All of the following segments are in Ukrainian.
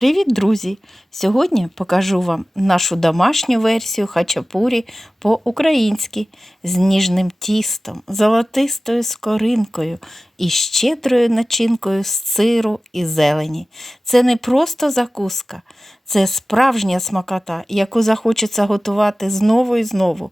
Привіт, друзі! Сьогодні покажу вам нашу домашню версію хачапурі по-українськи з ніжним тістом, золотистою скоринкою і щедрою начинкою з сиру і зелені. Це не просто закуска, це справжня смакота, яку захочеться готувати знову і знову.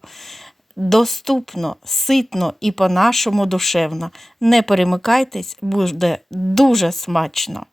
Доступно, ситно і по-нашому душевно. Не перемикайтесь, буде дуже смачно.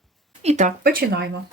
І так, починаємо.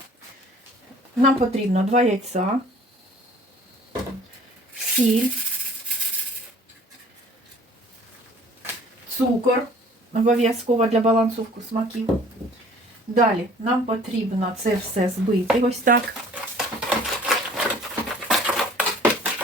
Нам потрібно 2 яйця, сіль, цукор, обов'язково для балансу смаків. Далі нам потрібно це все збити ось так.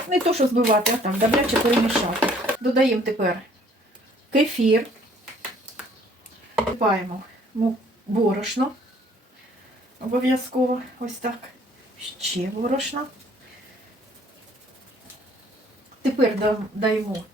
Не то, що збивати, а так, добряче перемішати. Додаємо тепер кефір, Висипаємо борошно. Обов'язково ось так. Ще борошна. Тепер даємо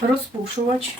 розпушувач.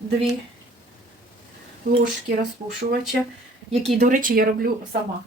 Дві ложки розпушувача, який, до речі, я роблю сама.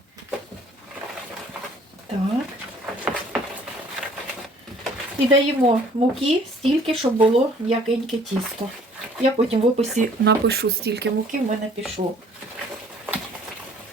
Так. І даємо муки стільки, щоб було м'якеньке тісто. Я потім в описі напишу, стільки муки в мене пішло.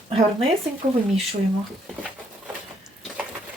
Гарнесенько вимішуємо.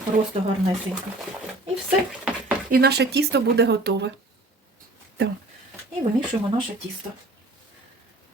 Просто гарнесенько. І все. І наше тісто буде готове. Так. І вимішуємо наше тісто.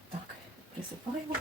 Так, присипаємо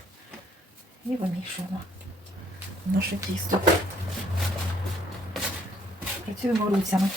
і вимішуємо наше тісто. Працюємо руцями.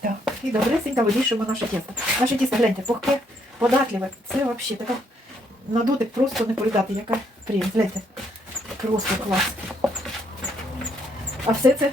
Так, і добресенько вимішуємо наше тісто. Наше тісто, гляньте, пухке, податливе. Це взагалі така на дотик просто не передати, яка приємність. Гляньте, просто клас. А все це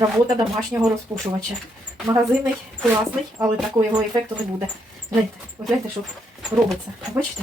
робота домашнього розпушувача. Магазинний класний, але такого його ефекту не буде. Гляньте, ви гляньте, що робиться. Бачите?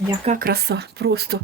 Яка краса, просто.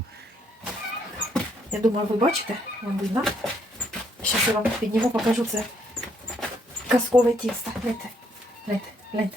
Я думаю, ви бачите, вам видно. Зараз я вам підніму, покажу це казкове тісто. Гляньте, гляньте, гляньте.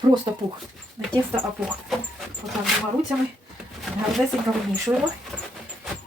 Просто пух. Не тісто, а пух. Отак двома руцями гарнесенько вимішуємо.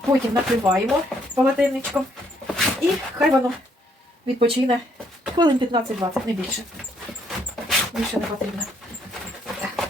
Потім накриваємо полотенничком. І хай воно відпочине хвилин 15-20, не більше. Більше не потрібно. Так.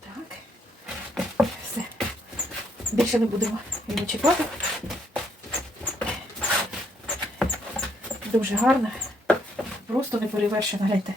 Так. Все. Більше не будемо його чіпати. Дуже гарно. Просто не перевершено. Гляньте.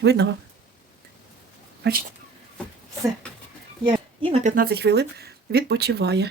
Видно вам? Бачите? Все. Я... І на 15 хвилин відпочиває.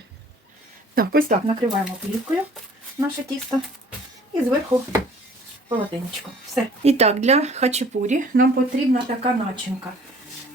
Так, ось так накриваємо плівкою наше тісто. І зверху полотенечко. Все. І так, для хачапурі нам потрібна така начинка.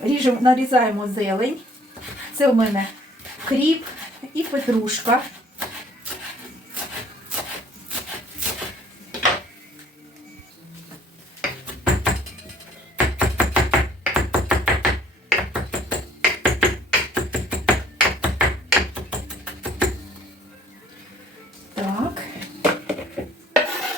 Ріжемо, нарізаємо зелень. Це у мене кріп і петрушка.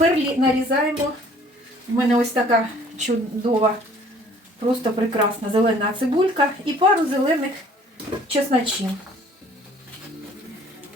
Тепер нарізаємо. У мене ось така чудова, просто прекрасна зелена цибулька і пару зелених чесночин.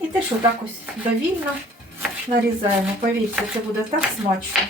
І теж отак ось довільно нарізаємо. Повірте, це буде так смачно.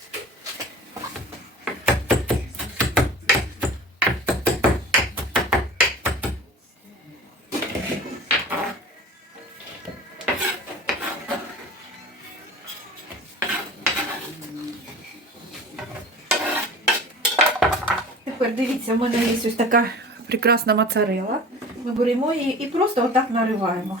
Тепер дивіться, в мене є ось така прекрасна моцарела. Ми беремо її і просто отак нариваємо.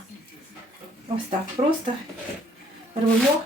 Ось так, просто рвемо.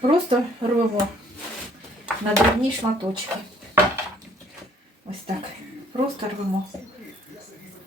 Просто рвемо на дрібні шматочки. Ось так. Просто рвемо.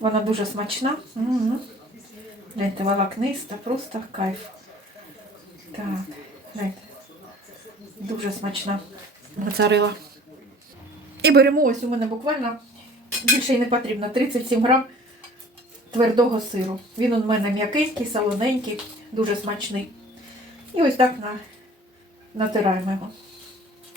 Вона дуже смачна. Гляньте, волокниста, просто кайф. Так, гляньте. Дуже смачна моцарила. І беремо ось у мене буквально більше й не потрібно 37 грам твердого сиру. Він у мене м'якенький, солоненький, дуже смачний. І ось так на, натираємо його.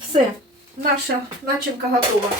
Все, наша начинка готова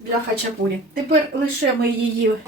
для хачапурі. Тепер лише ми її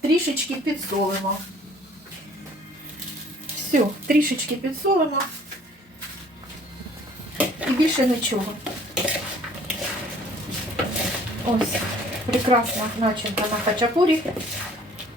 трішечки підсолимо. Все, трішечки підсолимо. І більше нічого. Ось, прекрасна начинка на хачапурі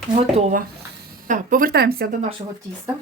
готова. Так, повертаємося до нашого тіста.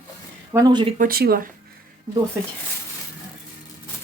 Воно вже відпочило досить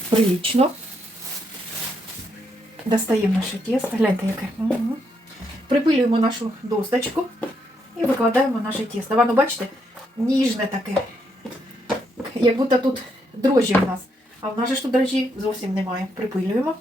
прилічно. Достаємо наше тісто. Гляньте, яке. Угу. Припилюємо нашу досточку і викладаємо наше тісто. Воно, бачите, ніжне таке. Як будто тут дрожжі в нас. А в нас ж тут дрожжі зовсім немає. Припилюємо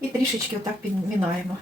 і трішечки отак підмінаємо.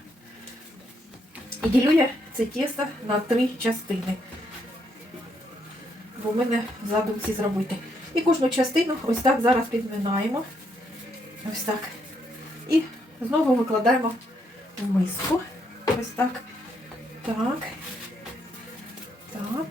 І ділю я це тісто на три частини. Бо в мене задумці зробити. І кожну частину ось так зараз підмінаємо. Ось так. І знову викладаємо в миску. Ось так. Так. Так.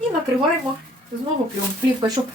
І накриваємо знову плівкою, щоб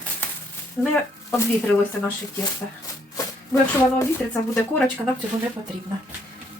не обвітрилося наше тісто. Бо якщо воно обвітриться, буде корочка, нам цього не потрібно.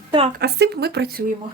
Так, а з цим ми працюємо.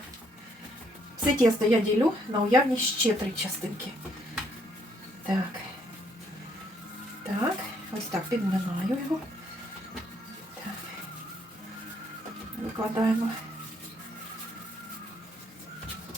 Все тісто я ділю на уявні ще три частинки. Так. Так, ось так підминаю його. Так. Викладаємо.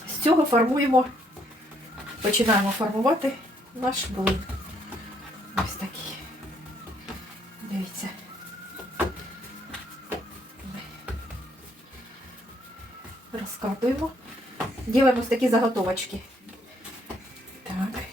З цього формуємо, починаємо формувати наш блин. Дивіться. Розкатуємо. Ділимо ось такі заготовочки. Так.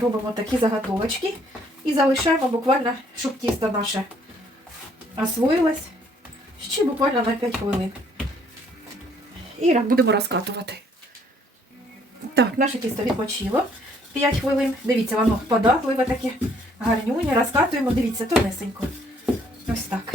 Робимо такі заготовочки і залишаємо буквально, щоб тісто наше освоїлось, ще буквально на 5 хвилин. І будемо розкатувати. Так, наше тісто відпочило 5 хвилин. Дивіться, воно податливе таке, гарнюнє. Розкатуємо, дивіться, тонесенько. Ось так.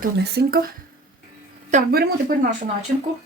Тонесенько. Так, беремо тепер нашу начинку.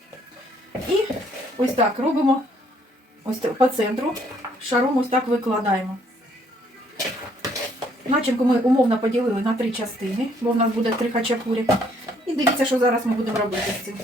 І ось так робимо ось по центру. Шаром ось так викладаємо. Начинку ми умовно поділили на три частини, бо в нас буде три хачапурі. І дивіться, що зараз ми будемо робити з цим.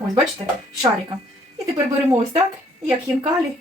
Ось, бачите, шариком. І тепер беремо ось так, як хінкалі.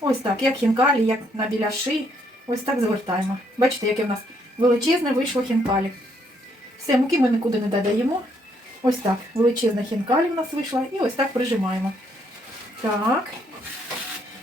Ось так, як хінкалі, як на біляши. Ось так завертаємо. Бачите, яке в нас величезне вийшло хінкалі. Все, муки ми нікуди не додаємо. Ось так, величезна хінкалі в нас вийшла. І ось так прижимаємо. Так.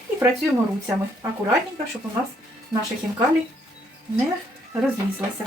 І працюємо руцями. Акуратненько, щоб у нас наші хінкалі не розлізлися.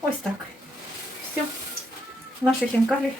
Ось так. Все. Наші хінкалі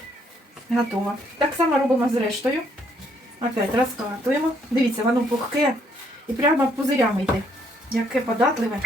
готово. Так само робимо з рештою. Опять розкатуємо. Дивіться, воно пухке і прямо пузирями йде. Яке податливе.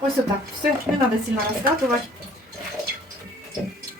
Ось отак. Все, не треба сильно розкатувати.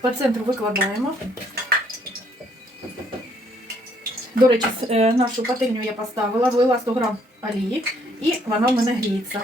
По центру викладаємо. До речі, е, нашу пательню я поставила, влила 100 грам олії і вона в мене гріється.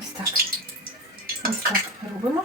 Ось так. Ось так робимо.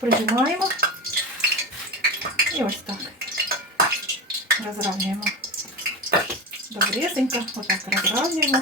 Прижимаємо. І ось так. Розравнюємо. Добресенько. Отак розравнюємо.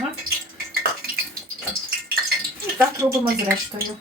Так. І так робимо з рештою.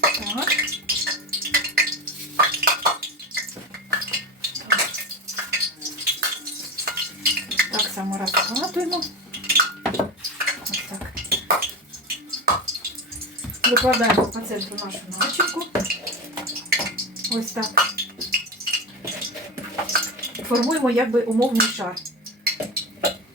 Так. Так само розкатуємо. Ось так. Викладаємо по центру нашу начинку. Ось так. Формуємо якби умовний шар.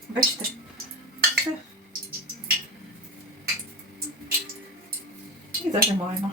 Бачите? Все. І зажимаємо.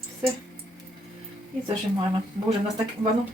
Все. І зажимаємо. Боже, у нас так воно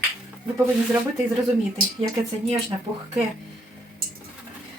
ви повинні зробити і зрозуміти, яке це ніжне, пухке.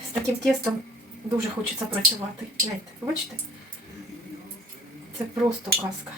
З таким тестом дуже хочеться працювати. Гляньте, бачите? Це просто казка.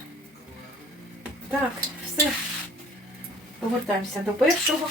Так, все. Повертаємося до першого.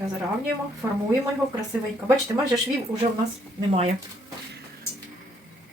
Розравнюємо, формуємо його красивенько. Бачите, майже швів уже в нас немає.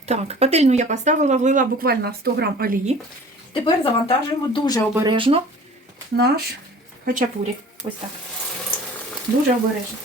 Так, пательню я поставила, влила буквально 100 грам олії. Тепер завантажуємо дуже обережно наш хачапурі. Ось так. Дуже обережно.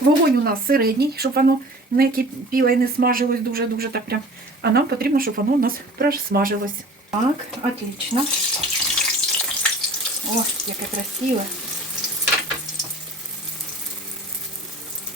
Вогонь у нас середній, щоб воно не кипіло і не смажилось дуже-дуже так прям. А нам потрібно, щоб воно у нас просмажилось. Так, отлично. О, яке красиве.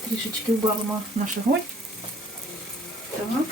Трішечки вбавимо наш огонь. Так.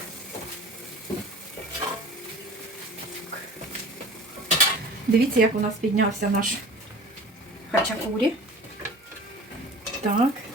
Дивіться, як у нас піднявся наш хачапурі.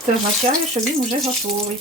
Це означає, що він вже готовий.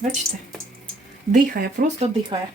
Бачите? Дихає, просто дихає.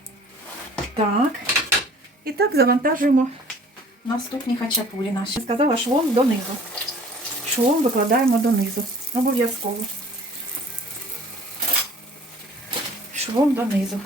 Так. І так завантажуємо наступні хачапурі наші. Сказала швом донизу. Швом викладаємо донизу. Обов'язково. Швом донизу.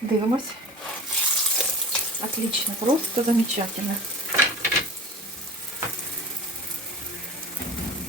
Дивимось. Отлично, просто замечательно.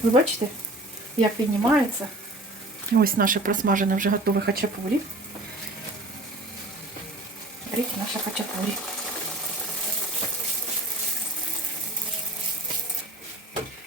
Ви бачите, як піднімається? Ось наше просмажене вже готове хачапурі. Беріть наше хачапурі.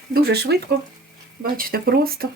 Дуже швидко, бачите, просто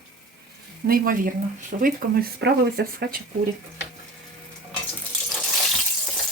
неймовірно. Швидко ми справилися з хачапурі.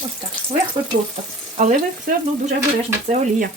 Ось так. Легко і просто. Але ви все одно дуже обережно, це олія.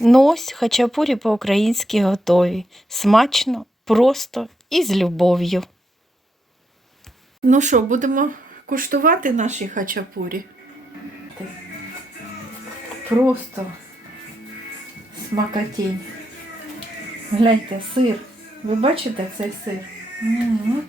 Ну ось хачапурі по-українськи готові. Смачно, просто і з любов'ю. Ну що, будемо куштувати наші хачапурі? Просто смакотінь. Гляньте, сир. Ви бачите цей сир? Мгм.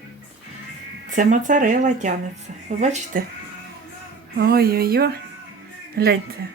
Це моцарела тянеться. Ви бачите? Ой-ой-ой. Гляньте.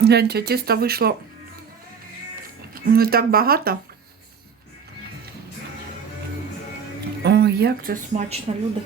Гляньте, тісто вийшло не так багато. Ой, як це смачно, люди.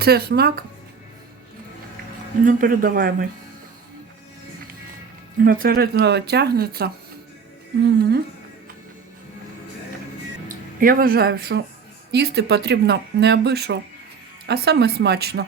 Це смак непередаваємий. Моцарелла тягнеться. Угу. Я вважаю, що їсти потрібно не аби що, а саме смачно.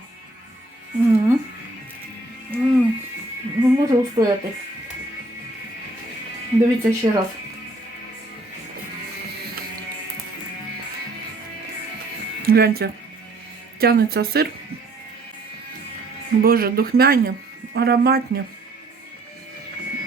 Угу. Не можу устояти. Дивіться ще раз. Гляньте, тянеться сир. Боже, духмяні, ароматні,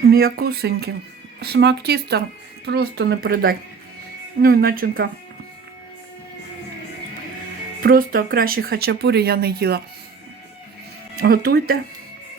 м'якусенькі. Смак тіста просто не передать. Ну і начинка. Просто краще хачапурі я не їла. Готуйте,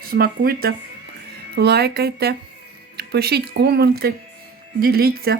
смакуйте, лайкайте, пишіть коменти, діліться.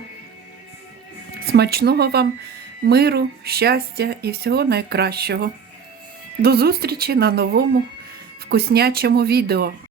Смачного вам миру, щастя і всього найкращого. До зустрічі на новому вкуснячому відео.